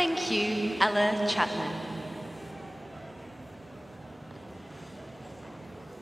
Thank you, Ella Chapman.